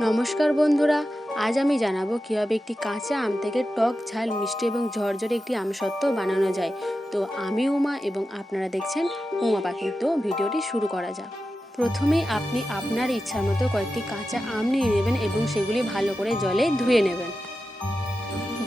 নমস্কার বন্ধুরা, আজ আমি জানাব কীভাবে একটি কাঁচা আম থেকে টক ঝাল, মিষ্টি এবং ঝরঝরে একটি আম আমসত্ত্ব বানানো যায়। তো আমি উমা এবং আপনারা দেখছেন উমা পাখি। তো ভিডিওটি শুরু করা যাক। প্রথমে আপনি আপনার ইচ্ছার মতো কয়েকটি কাঁচা আম নিয়ে নেবেন এবং সেগুলি ভালো করে জলে ধুয়ে নেবেন।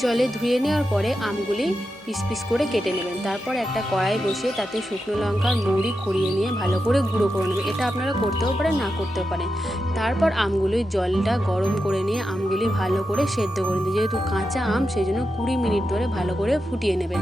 জলে ধুয়ে নেওয়ার পরে আমগুলি পিস পিস করে কেটে নেবেন। তারপর একটা কড়াই বসিয়ে তাতে শুকনো লঙ্কার মৌরি খড়িয়ে নিয়ে ভালো করে গুঁড়ো করে নেবেন। এটা আপনারা করতেও পারেন, না করতেও পারেন। তারপর আমগুলির জলটা গরম করে নিয়ে আমগুলি ভালো করে সেদ্ধ করে নিন যেহেতু কাঁচা আম সেই জন্য কুড়ি মিনিট ধরে ভালো করে ফুটিয়ে নেবেন।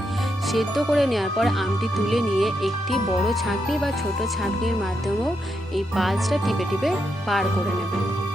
সেদ্ধ করে নেওয়ার পর আমটি তুলে নিয়ে একটি বড় ছাঁকনি বা ছোট ছাঁকনির মাধ্যমেও এই পালসটা টিপে টিপে পার করে নেবেন।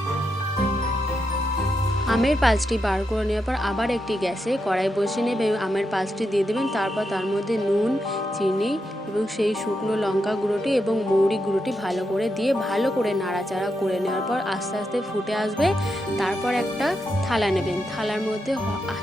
আমের পাঁচটি বার করে নেওয়ার পর আবার একটি গ্যাসে কড়াই বসিয়ে নেবে আমের পাঁচটি দিয়ে দেবেন। তারপর তার মধ্যে নুন, চিনি এবং সেই শুকনো লঙ্কা গুঁড়োটি এবং মৌরি গুঁড়োটি ভালো করে দিয়ে ভালো করে নাড়াচাড়া করে নেওয়ার পর আস্তে আস্তে ফুটে আসবে। তারপর একটা থালা নেবেন। থালার মধ্যে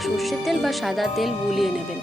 সর্ষের তেল বা সাদা তেল বুলিয়ে নেবেন।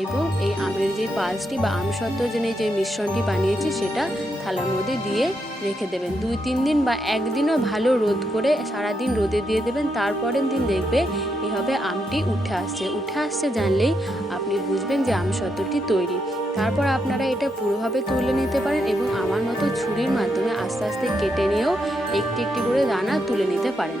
এবং এই আমের যে পালসটি বা আমসত্ত্ব জন্য যে মিশ্রণটি বানিয়েছি, সেটা থালার মধ্যে দিয়ে রেখে দেবেন। দুই, তিন দিন বা একদিনও ভালো রোদ করে সারাদিন রোদে দিয়ে দেবেন। তারপরের দিন দেখবে এভাবে আমটি উঠে আসছে। উঠে আসছে জানলেই আপনি বুঝবেন যে আমসত্ত্বটি তৈরি। তারপর আপনারা এটা পুরোভাবে তুলে নিতে পারেন এবং আমার মতো ছুরির মাধ্যমে আস্তে আস্তে কেটে নিয়েও একটি একটি করে দানা তুলে নিতে পারেন।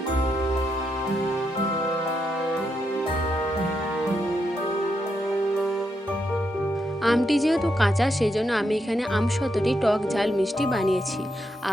আমটি যেহেতু কাঁচা সেই জন্য আমি এখানে আম শতটি, টক ঝাল মিষ্টি বানিয়েছি।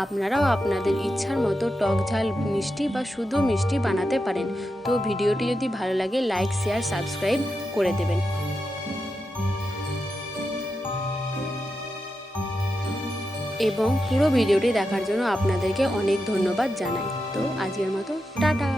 আপনারাও আপনাদের ইচ্ছার মতো টক ঝাল মিষ্টি বা শুধু মিষ্টি বানাতে পারেন। তো ভিডিওটি যদি ভালো লাগে, লাইক, শেয়ার, সাবস্ক্রাইব করে দেবেন। এবং পুরো ভিডিওটি দেখার জন্য আপনাদেরকে অনেক ধন্যবাদ জানাই। তো আজকের মতো, টাটা!